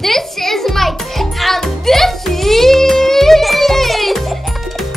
This is Mike, and this is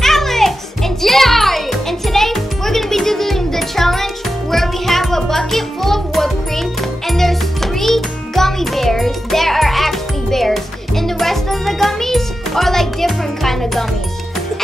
Alex. And today, Yeah! and today we're gonna be doing the challenge where we have a bucket full of whipped cream, and there's three gummy bears that are actually bears, and the rest of the gummies are like different kind of gummies.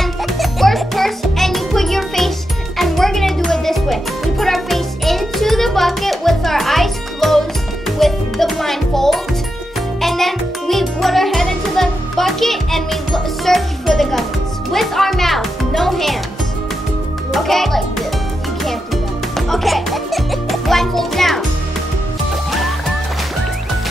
And first person, and you put your face, and we're gonna do it this way. We put our face into the bucket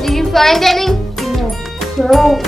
Did you find any? No.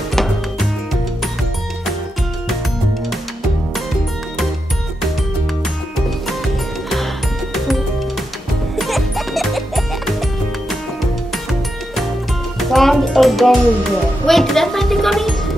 Found a gummy bear. Wait, did I find the gummies?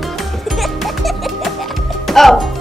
Oh.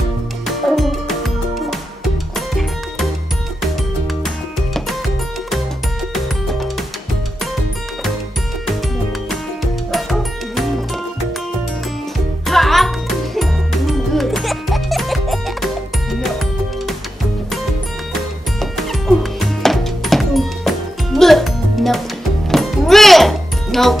Nope.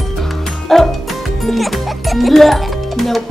Bleh. Nope.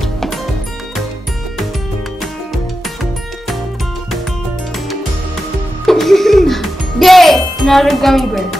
Yay! Another gummy bear.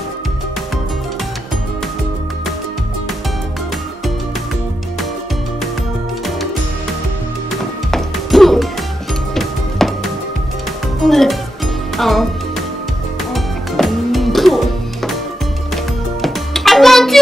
Oh.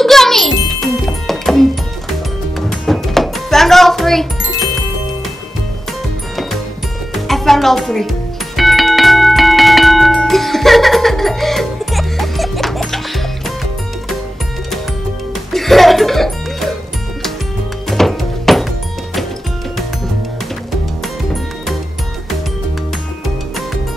I found two gummies! Found all three. I found all three.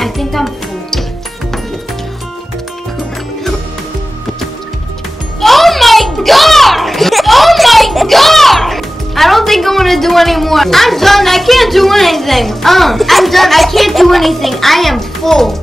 I think I'm anymore. I'm done. I can't do anything. Um, I'm done. I can't do anything. I am full.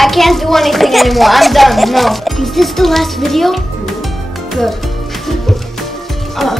I can't do anything anymore. I'm done. No. Is this the last video? Good. Uh,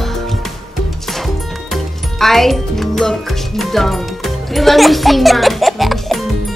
I look dumb. Okay, let me see mine. Let me see mine.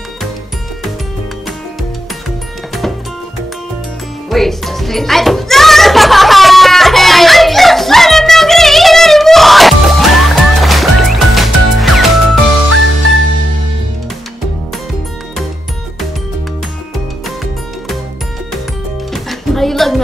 Wait, it's just I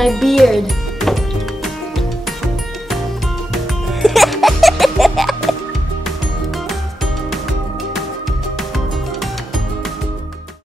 My beard.